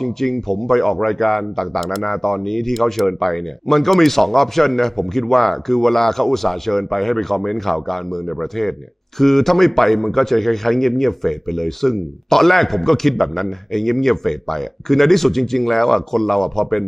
จริง ๆ ผมไปออกรายการต่างๆ นานาตอนนี้ที่เขาเชิญไปเนี่ยมันก็มี2องออปชันนะผมคิดว่าคือเวลาเขาอุตส่าห์เชิญไปให้ไปคอมเมนต์ข่าวการเมืองในประเทศเนี่ยคือถ้าไม่ไปมันก็จะคล้ายๆเงียบๆเฟดไปเลย ซึ่งตอนแรกผมก็คิดแบบนั้นนะไอ้เงียบๆเฟดไปอะคือในที่สุดจริง ๆ แล้วอะคนเราอะพอเป็น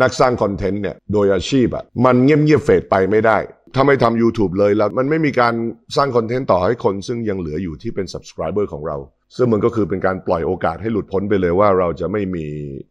นักสร้างคอนเทนต์เนี่ยโดยอาชีพอะมันเงียบๆเฟดไปไม่ได้ ถ้าไม่ทำ YouTube เลยแล้วมันไม่มีการสร้างคอนเทนต์ต่อให้คนซึ่งยังเหลืออยู่ที่เป็น subscriber ของเรา ซึ่งมันก็คือเป็นการปล่อยโอกาสให้หลุดพ้นไปเลยว่าเราจะไม่มี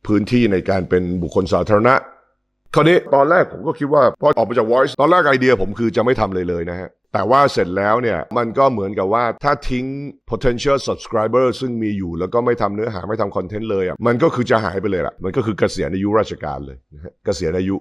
พื้นที่ในการเป็นบุคคลสาธารณะคราวนี้ตอนแรกผมก็คิดว่าพอออกมาจาก Voice ตอนแรกไอเดียผมคือจะไม่ทำเลยเลยนะฮะ แต่ว่าเสร็จแล้วเนี่ยมันก็เหมือนกับว่าถ้าทิ้ง potential subscriber ซึ่งมีอยู่แล้วก็ไม่ทำเนื้อหาไม่ทำคอนเทนต์เลยอะมันก็คือจะหายไปเลยล่ะ มันก็คือเกษียณอายุราชการเลยนะฮะเกษียณอายุ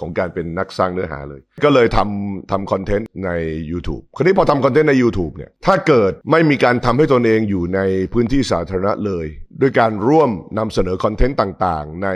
ของการเป็นนักสร้างเนื้อหาเลย ก็เลยทำทำคอนเทนต์ใน YouTube คราวนี้พอทำคอนเทนต์ใน YouTube เนี่ยถ้าเกิดไม่มีการทำให้ตนเองอยู่ในพื้นที่สาธารณะเลย ด้วยการร่วมนำเสนอคอนเทนต์ต่างๆ ใน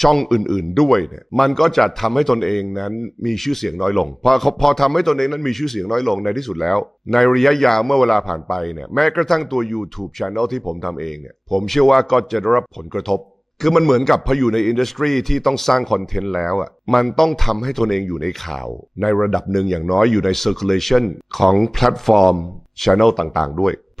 ช่องอื่นๆด้วยเนี่ยมันก็จะทำให้ตนเองนั้นมีชื่อเสียงน้อยลงพอพอทำให้ตนเองนั้นมีชื่อเสียงน้อยลงในที่สุดแล้ว ในระยะยาวเมื่อเวลาผ่านไปเนี่ยแม้กระทั่งตัว YouTube Channel ที่ผมทำเองเนี่ยผมเชื่อว่าก็จะได้รับผลกระทบ คือมันเหมือนกับพออยู่ในอินดัสทรีที่ต้องสร้างคอนเทนต์แล้วอะมันต้องทำให้ตนเองอยู่ในข่าว ในระดับหนึ่งอย่างน้อยอยู่ใน circulation ของแพลตฟอร์ม Channel ต่างๆ ด้วยเพ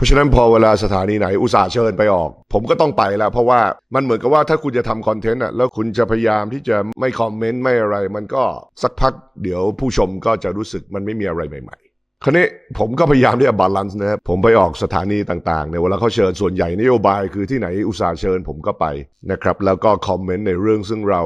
ราะฉะนั้นพอเวลาสถานีไหนอุตส่าห์เชิญไปออก ผมก็ต้องไปแล้วเพราะว่ามันเหมือนกับว่าถ้าคุณจะทำคอนเทนต์อะแล้วคุณจะพยายามที่จะไม่คอมเมนต์ไม่อะไร มันก็สักพักเดี๋ยวผู้ชมก็จะรู้สึกมันไม่มีอะไรใหม่ คราวนี้ผมก็พยายามที่จะบาลานซ์นะครับผมไปออกสถานีต่างๆเนี่ยเวลาเขาเชิญส่วนใหญ่นโยบายคือที่ไหนอุตสาห์เชิญผมก็ไปนะครับแล้วก็คอมเมนต์ในเรื่องซึ่งเรา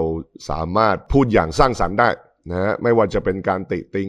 สามารถพูดอย่างสร้างสรรค์ได้นะฮะไม่ว่าจะเป็นการติติง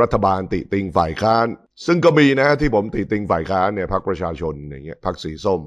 รัฐบาลติติงฝ่ายค้าน ซึ่งก็มีนะฮะที่ผมติติงฝ่ายค้านเนี่ยพรรคประชาชนอย่างเงี้ยพรรคสีส้ม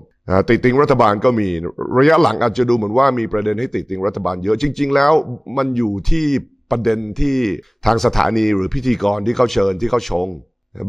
ติติงรัฐบาลก็มีระยะหลังอาจจะดูเหมือนว่ามีประเด็นให้ติติงรัฐบาลเยอะจริง ๆ แล้วมันอยู่ที่ ประเด็นที่ทางสถานีหรือพิธีกรที่เขาเชิญที่เขาชง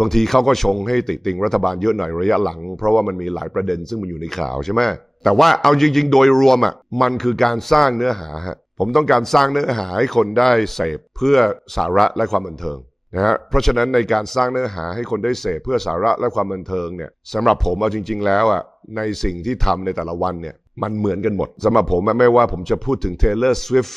บางทีเขาก็ชงให้ติติงรัฐบาลเยอะหน่อยระยะหลัง เพราะว่ามันมีหลายประเด็นซึ่งมันอยู่ในข่าวใช่ไหมแต่ว่าเอาจริง ๆ โดยรวมอะมันคือการสร้างเนื้อหาฮะผมต้องการสร้างเนื้อหาให้คนได้เสพเพื่อสาระและความบันเทิงนะฮะเพราะฉะนั้นในการสร้างเนื้อหาให้คนได้เสพเพื่อสาระและความบันเทิงเนี่ยสำหรับผมเอาจริง ๆ แล้วอะในสิ่งที่ทำในแต่ละวันเนี่ย มันเหมือนกันหมดสำหรับผมไม่ว่าผมจะพูดถึง Taylor Swift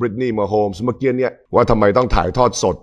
Britney Mahomes เมื่อกี้เนี่ยว่าทำไมต้องถ่ายทอดสด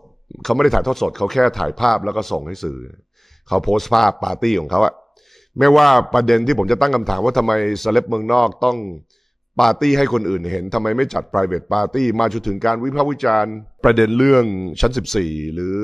เขาไม่ได้ถ่ายทอดสด เขาแค่ถ่ายภาพแล้วก็ส่งให้สื่อ เขาโพสต์ภาพปาร์ตี้ของเขาอะไม่ว่าประเด็นที่ผมจะตั้งคำถามว่าทำไมเซเลบเมืองนอกต้องปาร์ตี้ให้คนอื่นเห็นทำไมไม่จัด private party มาจนถึงการวิพากษ์วิจารณ์ ประเด็นเรื่องชั้น 14 หรือ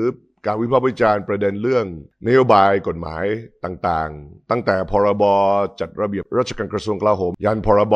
การวิพากษ์วิจารณ์ประเด็นเรื่อง นโยบายกฎหมายต่างๆ ตั้งแต่พรบจัดระเบียบราชการกระทรวงกลาโหม ยันพรบ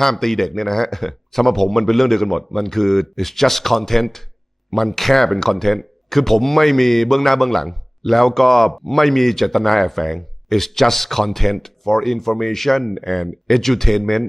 ห้ามตีเด็กเนี่ยนะฮะสำหรับผมมันเป็นเรื่องเดียวกันหมด มันคือ it's just content มันแค่เป็นคอนเทนต์คือผมไม่มีเบื้องหน้าเบื้องหลัง แล้วก็ไม่มีเจตนาแอบแฝง it's just content for information and edutainment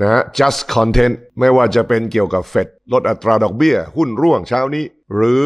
นะฮะ just content ไม่ว่าจะเป็นเกี่ยวกับเฟดลดอัตราดอกเบี้ย หุ้นร่วงเช้านี้ หรือ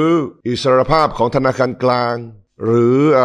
อิสรภาพของธนาคารกลาง หรืออ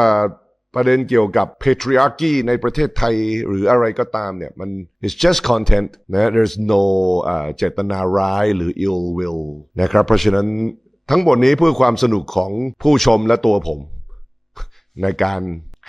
ประเด็นเกี่ยวกับ patriarchy ในประเทศไทยหรืออะไรก็ตามเนี่ยมัน it's just content นะ there's no เจตนาร้ายหรือ ill will นะครับ เพราะฉะนั้นทั้งหมดนี้เพื่อความสนุกของผู้ชมและตัวผม ในการ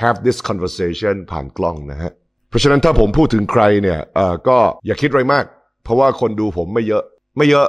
have this conversation ผ่านกล้องนะฮะ เพราะฉะนั้นถ้าผมพูดถึงใครเนี่ยก็อย่าคิดอะไรมาก เพราะว่าคนดูผมไม่เยอะไม่เยอะ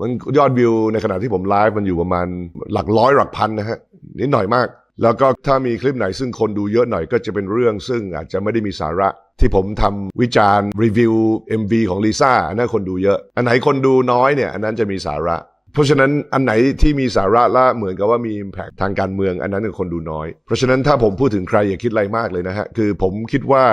มันยอดวิวในขณะที่ผมไลฟ์มันอยู่ประมาณหลักร้อยหลักพันนะฮะนิดหน่อยมาก แล้วก็ถ้ามีคลิปไหนซึ่งคนดูเยอะหน่อยก็จะเป็นเรื่องซึ่งอาจจะไม่ได้มีสาระที่ผมทำวิจารณ์รีวิว MV ของลิซ่าอันนั้นคนดูเยอะ อันไหนคนดูน้อยเนี่ยอันนั้นจะมีสาระ เพราะฉะนั้นอันไหนที่มีสาระและเหมือนกับว่ามี impact ทางการเมือง อันนั้นคือคนดูน้อย เพราะฉะนั้นถ้าผมพูดถึงใครอย่าคิดอะไรมากเลยนะฮะคือผมคิดว่า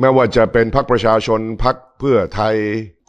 ไม่ว่าจะเป็นพรรคประชาชนพรรคเพื่อไทย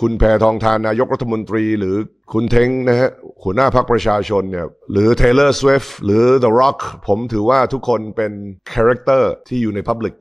คุณแพทองทานนายกรัฐมนตรี หรือ คุณเท้งนะฮะหัวหน้าพรรคประชาชนเนี่ยหรือ Taylor Swift หรือ The Rock ผมถือว่าทุกคนเป็น character ที่อยู่ใน public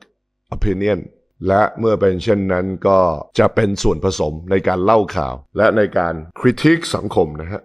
opinion และเมื่อเป็นเช่นนั้นก็จะเป็นส่วนผสมในการเล่าข่าว และในการคริติคสังคมนะฮะ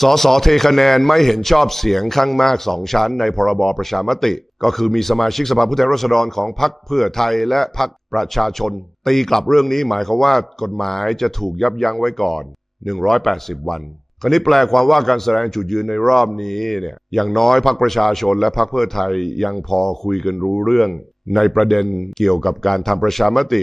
สสเทคะแนนไม่เห็นชอบเสียงข้างมากสองชั้นในพรบประชามติ ก็คือมีสมาชิกสภาผู้แทนราษฎรของพรรคเพื่อไทยและพรรคประชาชน ตีกลับเรื่องนี้หมายความว่ากฎหมายจะถูกยับยั้งไว้ก่อน 180 วันคราวนี้แปลความว่าการแสดงจุดยืนในรอบนี้เนี่ยอย่างน้อยพรรคประชาชนและพรรคเพื่อไทยยังพอคุยกันรู้เรื่อง ในประเด็นเกี่ยวกับการทำประชามติ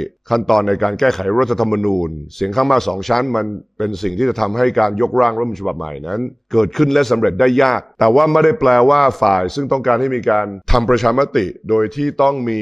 ขั้นตอนในการแก้ไขรัฐธรรมนูญ เสียงข้างมากสองชั้น มันเป็นสิ่งที่จะทำให้การยกร่างรัฐธรรมนูญฉบับใหม่นั้น เกิดขึ้นและสำเร็จได้ยาก แต่ว่าไม่ได้แปลว่าฝ่ายซึ่งต้องการให้มีการทำประชามติ โดยที่ต้องมี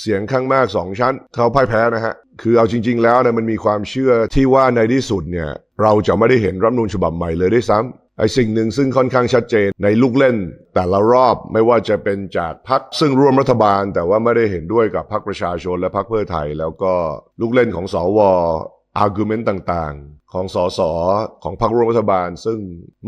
เสียงข้างมากสองชั้น เขาพ่ายแพ้นะฮะคือเอาจริง ๆ แล้วเนี่ยมันมีความเชื่อที่ว่าในที่สุดเนี่ยเราจะไม่ได้เห็นรัฐธรรมนูญฉบับใหม่เลยด้วยซ้ำ ไอ้สิ่งหนึ่งซึ่งค่อนข้างชัดเจนในลูกเล่น แต่ละรอบไม่ว่าจะเป็นจากพรรคซึ่งร่วมรัฐบาล แต่ว่าไม่ได้เห็นด้วยกับพรรคประชาชนและพรรคเพื่อไทย แล้วก็ลูกเล่นของสวอาร์กิวเมนต์ต่างๆ ของสสของพรรคร่วมรัฐบาล ซึ่ง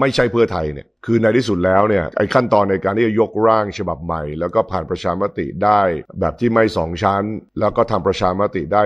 ไม่ใช่เพื่อไทยเนี่ยคือในที่สุดแล้วเนี่ยไอ้ขั้นตอนในการที่จะยกร่างฉบับใหม่ แล้วก็ผ่านประชามติได้ แบบที่ไม่สองชั้น แล้วก็ทำประชามติได้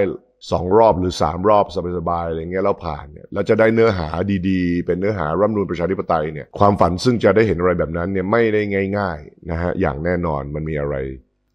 สองรอบหรือสามรอบสบายๆอะไรเงี้ยแล้วผ่านเนี่ยเราจะได้เนื้อหาดีๆ เป็นเนื้อหารัฐมนูญประชาธิปไตยเนี่ยความฝันซึ่งจะได้เห็นอะไรแบบนั้นเนี่ยไม่ได้ง่ายๆนะฮะอย่างแน่นอนมันมีอะไร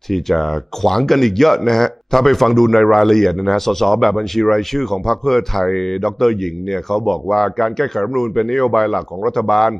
ที่จะขวางกันอีกเยอะนะฮะถ้าไปฟังดูในรายละเอียดนะฮะสสแบบบัญชีรายชื่อของพรรคเพื่อไทย ดรหญิงเนี่ยเขาบอกว่าการแก้ไขรัฐมนูญเป็นนโยบายหลักของรัฐบาล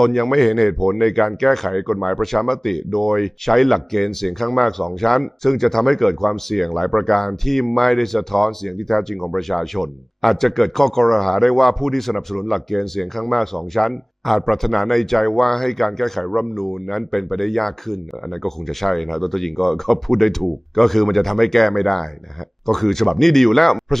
ตนยังไม่เห็นเหตุผลในการแก้ไขกฎหมายประชามติ โดยใช้หลักเกณฑ์เสียงข้างมากสองชั้น ซึ่งจะทำให้เกิดความเสี่ยงหลายประการที่ไม่ได้สะท้อนเสียงที่แท้จริงของประชาชน อาจจะเกิดข้อกรหาได้ว่าผู้ที่สนับสนุนหลักเกณฑ์เสียงข้างมากสองชั้น อาจปรารถนาในใจว่าให้การแก้ไขรัฐมนูญนั้นเป็นไปได้ยากขึ้น อันนั้นก็คงจะใช่นะดรหญิงก็ก็พูดได้ถูก ก็คือมันจะทำให้แก้ไม่ได้นะฮะก็คือฉบับนี้ดีอยู่แล้วเพราะฉ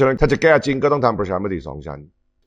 ะนั้นถ้าจะแก้จริงก็ต้องทำประชามติสองชั้น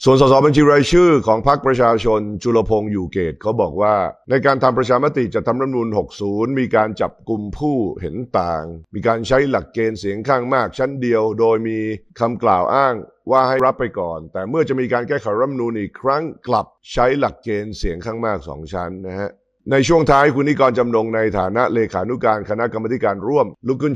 ส่วนสสบัญชีรายชื่อของพรรคประชาชนจุลพงษ์อยู่เกตเขาบอกว่า ในการทำประชามติจะทำรัฐมนูล60 มีการจับกลุ่มผู้เห็นต่าง มีการใช้หลักเกณฑ์เสียงข้างมากชั้นเดียว โดยมีคำกล่าวอ้างว่าให้รับไปก่อน แต่เมื่อจะมีการแก้ไขรัฐมนูลอีกครั้งกลับใช้หลักเกณฑ์เสียงข้างมากสองชั้นนะฮะ ในช่วงท้ายคุณนิกรจำนงในฐานะเลขานุการคณะกรรมการร่วม ลุกขึ้น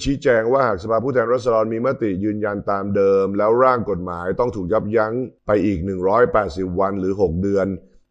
ชี้แจงว่าหากสภาผู้แทนราษฎรมีมติยืนยันตามเดิม แล้วร่างกฎหมายต้องถูกยับยั้งไปอีก 180 วันหรือ 6 เดือน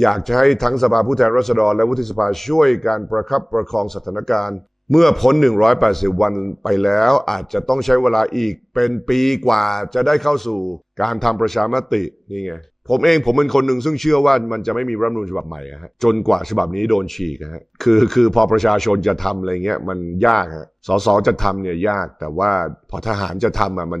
อยากจะให้ทั้งสภาผู้แทนราษฎรและวุฒิสภาช่วยการประคับประคองสถานการณ์ เมื่อพ้น 180 วันไปแล้ว อาจจะต้องใช้เวลาอีกเป็นปีกว่าจะได้เข้าสู่การทำประชามตินี่ไง ผมเองผมเป็นคนหนึ่งซึ่งเชื่อว่ามันจะไม่มีรัฐมนูญฉบับใหม่ฮะจนกว่าฉบับนี้โดนฉีกฮะคือคือพอประชาชนจะทำอะไรเงี้ยมันยากฮะสสจะทำเนี่ยยาก แต่ว่าพอทหารจะทำอะมัน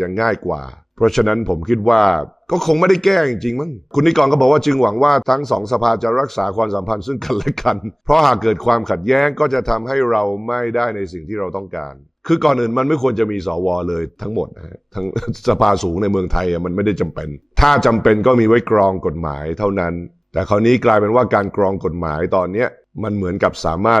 จะง่ายกว่า เพราะฉะนั้นผมคิดว่าก็คงไม่ได้แก้จริงๆมั้งคุณนิกรก็บอกว่าจึงหวังว่าทั้งสองสภาจะรักษาความสัมพันธ์ซึ่งกันและกัน เพราะหากเกิดความขัดแย้งก็จะทำให้เราไม่ได้ในสิ่งที่เราต้องการ คือก่อนอื่นมันไม่ควรจะมีสวเลยทั้งหมดนะฮะทั้งสภาสูงในเมืองไทยอะมันไม่ได้จำเป็น ถ้าจำเป็นก็มีไว้กรองกฎหมายเท่านั้น แต่คราวนี้กลายเป็นว่าการกรองกฎหมายตอนเนี้ยมันเหมือนกับสามาร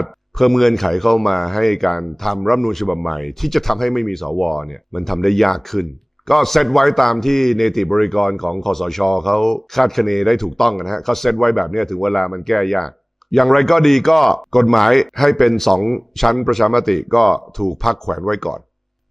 ถเพิ่มเงื่อนไขเข้ามาให้การทำรัฐนูญฉบับใหม่ ที่จะทำให้ไม่มีสวเนี่ยมันทำได้ยากขึ้น ก็เซตไว้ตามที่เนติบริกรของคอสชเขาคาดคะเนได้ถูกต้องนะฮะเขาเซตไว้แบบนี้ถึงเวลามันแก้ยาก อย่างไรก็ดีก็กฎหมายให้เป็นสองชั้นประชามติก็ถูกพักแขวนไว้ก่อน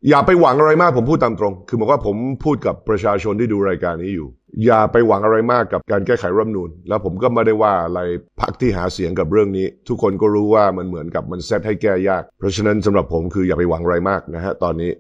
อย่าไปหวังอะไรมากผมพูดตามตรง คือบอกว่าผมพูดกับประชาชนที่ดูรายการนี้อยู่ อย่าไปหวังอะไรมากกับการแก้ไขรัฐมนูญแล้วผมก็ไม่ได้ว่าอะไรพักที่หาเสียงกับเรื่องนี้ ทุกคนก็รู้ว่ามันเหมือนกับมันเซตให้แก้ยาก เพราะฉะนั้นสำหรับผมคืออย่าไปหวังอะไรมากนะฮะตอนนี้